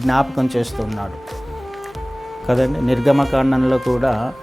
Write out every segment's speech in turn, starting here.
జ్ఞాపకం చేస్తున్నాడు. కదండి? నిర్గమకాండంలో కూడా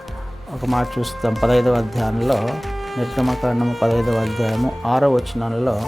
ఒక మాట చూస్తాం. పదహైదవ అధ్యాయంలో నిర్గమకాండము పదహైదవ అధ్యాయము ఆరో వచనంలో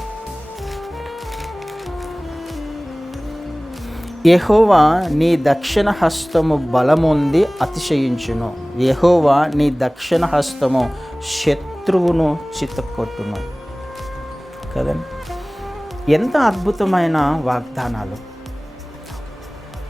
యహోవా నీ దక్షిణ హస్తము బలముంది అతిశయించును. యహోవా నీ దక్షిణ హస్తము శత్రువును చిత్తకొట్టును కదండి? ఎంత అద్భుతమైన వాగ్దానాలు.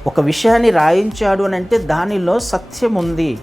ఒక విషయాన్ని రాయించాడు అని అంటే దానిలో సత్యం ఉంది.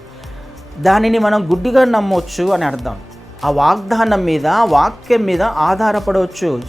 దానిని మనం గుడ్డిగా నమ్మవచ్చు అని అర్థం. ఆ వాగ్దానం మీద వాక్యం మీద ఆధారపడవచ్చు.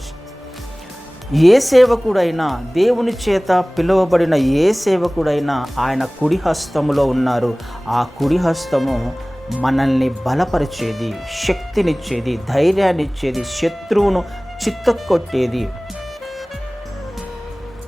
ఏ సేవకుడైనా దేవుని చేత పిలువబడిన ఏ సేవకుడైనా ఆయన కుడి హస్తములో ఉన్నారు. ఆ కుడి హస్తము మనల్ని బలపరిచేది శక్తినిచ్చేది ధైర్యాన్నిచ్చేది శత్రువును చిత్తకొట్టేది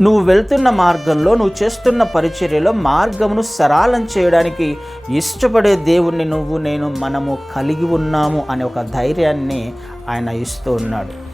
నువ్వు వెళ్తున్న మార్గంలో నువ్వు చేస్తున్న పరిచర్యలో మార్గమును సరళం చేయడానికి ఇష్టపడే దేవుణ్ణి నువ్వు నేను మనము కలిగి ఉన్నాము అనే ఒక ధైర్యాన్ని ఆయన ఇస్తూ ఉన్నాడు.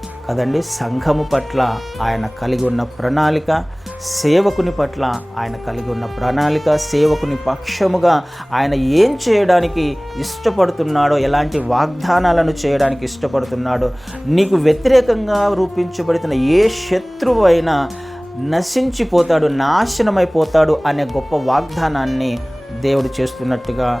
కదండి? సంఘము పట్ల ఆయన కలిగి ఉన్న ప్రణాళిక సేవకుని పట్ల ఆయన కలిగి ఉన్న ప్రణాళిక సేవకుని పక్షముగా ఆయన ఏం చేయడానికి ఇష్టపడుతున్నాడో ఎలాంటి వాగ్దానాలను చేయడానికి ఇష్టపడుతున్నాడో నీకు వ్యతిరేకంగా రూపించబడుతున్న ఏ శత్రువు అయినా నశించిపోతాడు నాశనమైపోతాడు అనే గొప్ప వాగ్దానాన్ని దేవుడు చేస్తున్నట్టుగా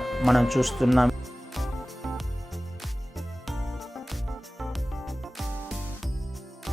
మనం చూస్తున్నాం.